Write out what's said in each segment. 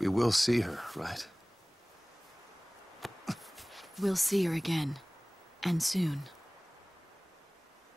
We will see her, right? We'll see her again. And soon.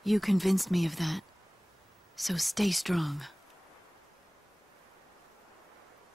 You convinced me of that. So stay strong.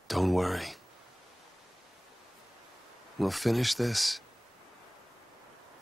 Don't worry. We'll finish this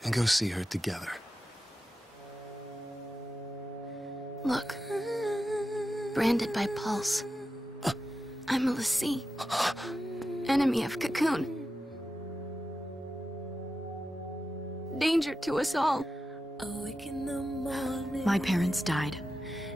and go see her together. Look. Branded by Pulse. I'm a l'Cie. Enemy of Cocoon. Danger to us all. My parents died.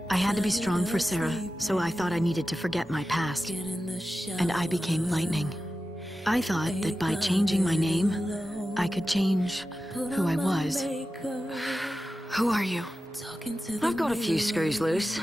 I had to be strong for Serah, so I thought I needed to forget my past. And I became Lightning. I thought that by changing my name, I could change who I was. Who are you? I've got a few screws loose,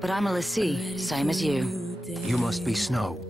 but I'm a l'Cie, same as you. You must be Snow.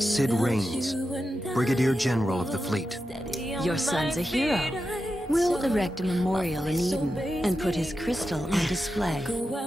Cid Raines, Brigadier General of the fleet. Your son's a hero. We'll erect a memorial in Eden and put his crystal on display.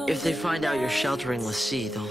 If they find out you're sheltering l'Cie, they'll...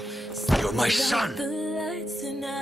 You're my son.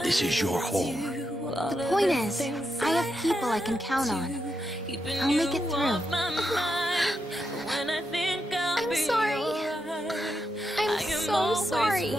This is your home. The point is, I have people I can count on. I'll make it through. I'm sorry. I'm so sorry.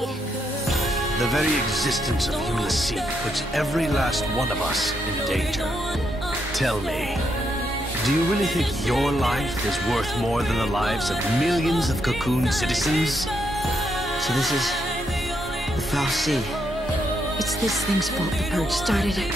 The very existence of l'Cie, puts every last one of us in danger. Tell me, do you really think your life is worth more than the lives of millions of Cocoon citizens? So this is... the fal'Cie. It's this thing's fault the Purge started it.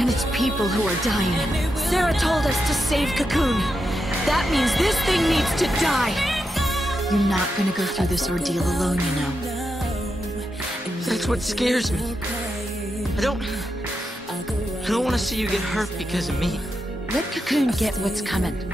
And it's people who are dying. Serah told us to save Cocoon. That means this thing needs to die. You're not gonna go through this ordeal alone, you know. That's what scares me. I don't... I don't want to see you get hurt because of me. Let Cocoon get what's coming.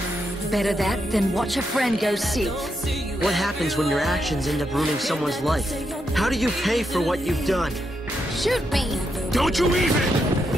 Better that than watch a friend go Cie'th. What happens when your actions end up ruining someone's life? How do you pay for what you've done? Shoot me! Don't you even!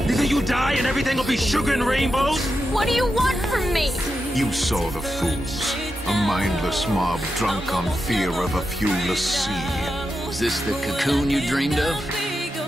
You think you die and everything will be sugar and rainbows? What do you want from me? You saw the fools. A mindless mob drunk on fear of a viewless sea. Is this the cocoon you dreamed of?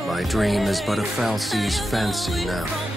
My dream is but a fal'Cie's fancy now.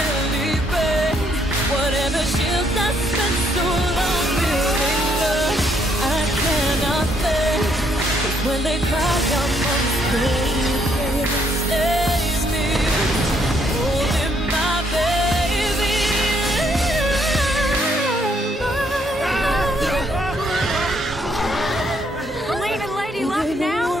Lady Luck now?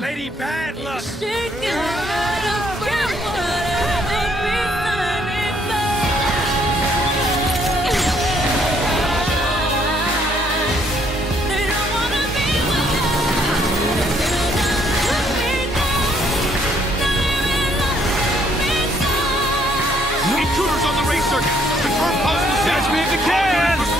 Lady Bad Luck!